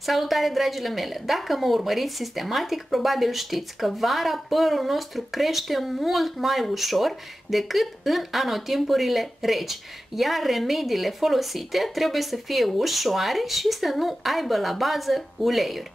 Salutare dragile mele! Dacă mă urmăriți sistematic, probabil știți că vara părul nostru crește mult mai ușor decât în anotimpurile reci, iar remediile folosite trebuie să fie ușoare și să nu aibă la bază uleiuri.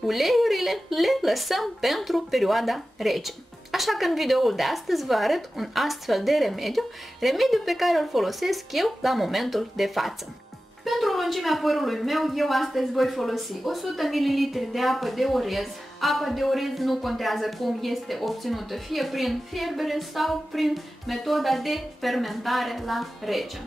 Uleiurile le lăsăm pentru perioada rece. Așa că în videoul de astăzi vă arăt un astfel de remediu, remediu pe care îl folosesc eu la momentul de față. Pentru lungimea părului meu, eu astăzi voi folosi 100 ml de apă de orez. Apa de orez nu contează cum este obținută, fie prin fierbere sau prin metoda de fermentare la rece.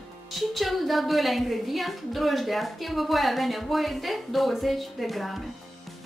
Și cel de-al doilea ingredient, drojdie activă, voi avea nevoie de 20 de grame.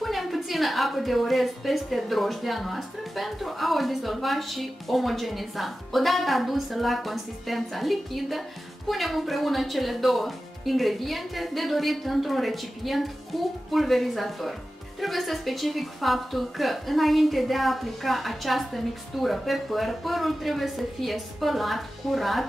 Punem puțină apă de orez peste drojdia noastră pentru a o dizolva și omogeniza. Odată adusă la consistența lichidă, punem împreună cele două ingrediente de dorit într-un recipient cu pulverizator. Trebuie să specific faptul că înainte de a aplica această mixtură pe păr, părul trebuie să fie spălat, curat,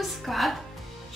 uscat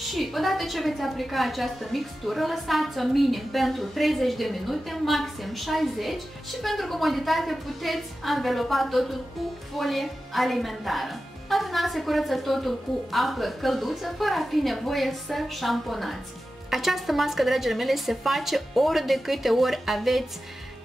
și odată ce veți aplica această mixtură, lăsați-o minim pentru 30 de minute, maxim 60 și pentru comoditate puteți anvelopa totul cu folie alimentară. La final se curăță totul cu apă călduță, fără a fi nevoie să șamponați. Această mască, dragile mele, se face ori de câte ori aveți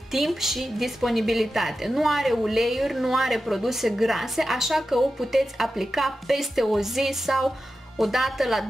timp și disponibilitate. Nu are uleiuri, nu are produse grase, așa că o puteți aplica peste o zi sau o dată la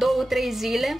2-3 zile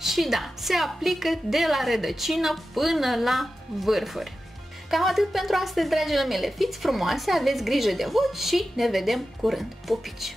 și da, se aplică de la rădăcină până la vârfuri. Cam atât pentru astăzi, dragile mele. Fiți frumoase, aveți grijă de voi și ne vedem curând. Pupici!